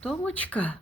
Томочка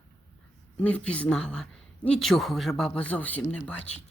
не впізнала. Нічого вже баба зовсім не бачить.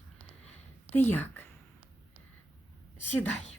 Ти як? Сідай.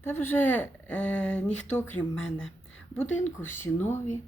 Та вже е, ніхто, крім мене. Будинку всі нові.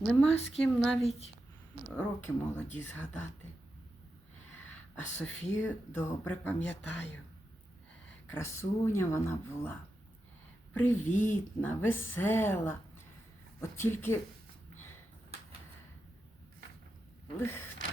Нема з ким навіть роки молоді згадати. А Софію добре пам'ятаю. Красуня вона була, привітна, весела. От тільки,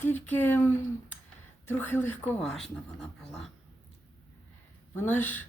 тільки трохи легковажна вона була. Вона ж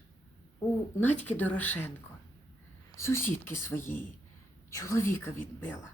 у Надьки Дорошенко, сусідки своєї, чоловіка відбила.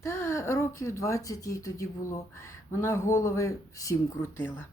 Та років 20 їй тоді було. Вона голови всім крутила.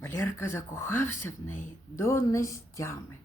Валерка закохався в неї до нестями,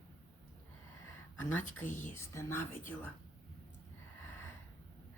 а Надька її зненавиділа.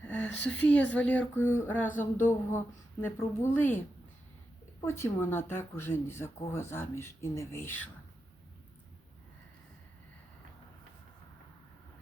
Е, Софія з Валеркою разом довго не пробули, і потім вона так уже ні за кого заміж і не вийшла.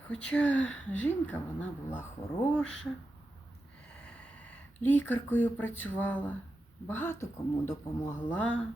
Хоча жінка вона була хороша, лікаркою працювала, багато кому допомогла.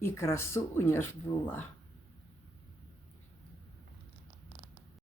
І красуня ж була.